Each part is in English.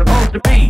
supposed to be.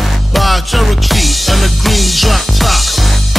Cherokee and a green drop top,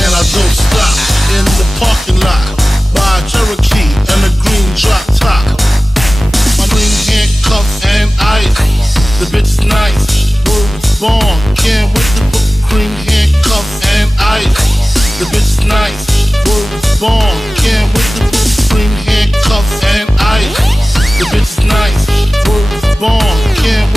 and I don't stop in the parking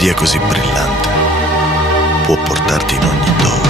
melodia così brillante può portarti in ogni dove.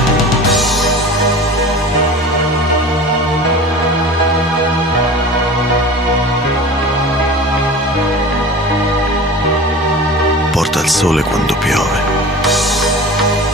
Porta il sole quando piove.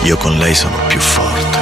Io con lei sono più forte.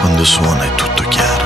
Quando suona è tutto chiaro.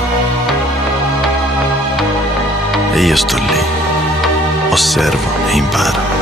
E io sto lì, osservo e imparo.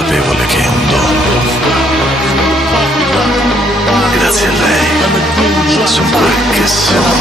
consapevole che è un dono. Grazie a lei sono quel che sono.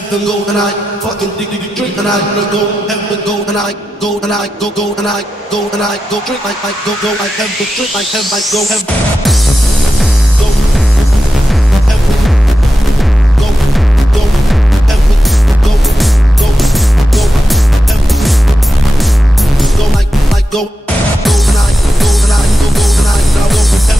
heaven, go and I fucking dig dig drink and I go heaven, go and I go and I go go and I go and I go drink I I go go I heaven, drink I heaven, I go heaven.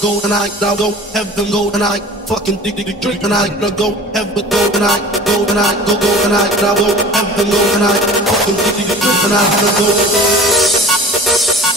go and I now go have them go and I fucking dig dig drink and I now go have them go and I go and I go go and I now go have them go and I fucking dig dig drink and I now go.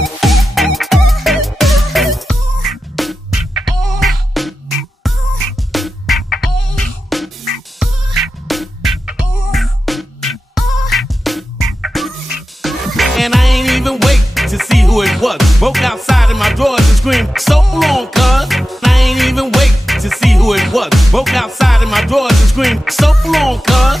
was. Broke outside in my drawers and screamed, so long, cuz. I ain't even wait to see who it was. Broke outside in my drawers and screamed, so long, cuz.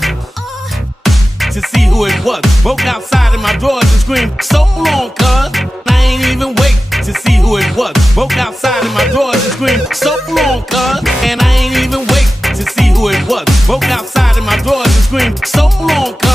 To see who it was. Broke outside in my drawers and screamed, so long, cuz. I ain't even wait to see who it was. Broke outside in my drawers and screamed, so long, cuz. And I ain't even wait to see who it was. Broke outside in my drawers and screamed, so long, cuz.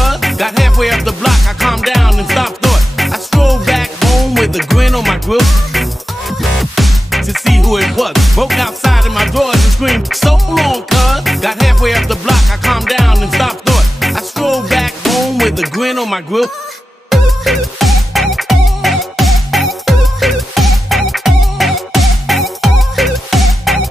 Broke outside in my drawers and screamed, so long, cuz. Got halfway up the block, I calmed down and stopped thought. I strolled back home with a grin on my grill.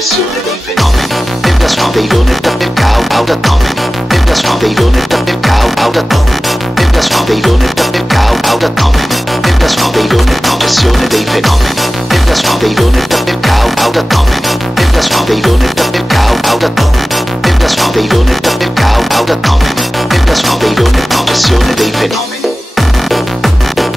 successione dei fenomeni. Nella sua veirone da per cao out atomeni Nella sua veirone da per cao out atomeni Nella sua veirone da per cao out atomeni Nella sua veirone processione dei fenomeni. Nella sua veirone da per cao out atomeni Nella sua veirone da per cao out atomeni Nella sua veirone da per cao out atomeni Nella sua veirone processione dei fenomeni.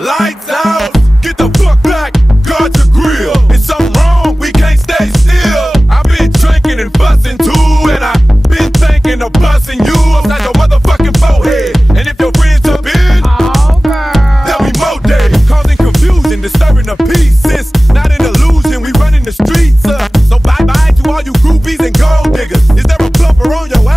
Lights out.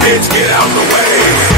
bitch, get out the way.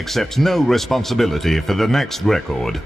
Accepts no responsibility for the next record.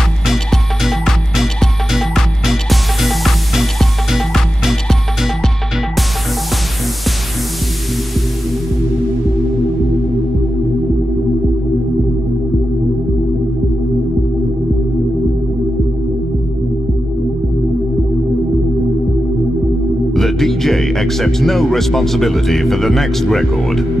DJ accepts no responsibility for the next record.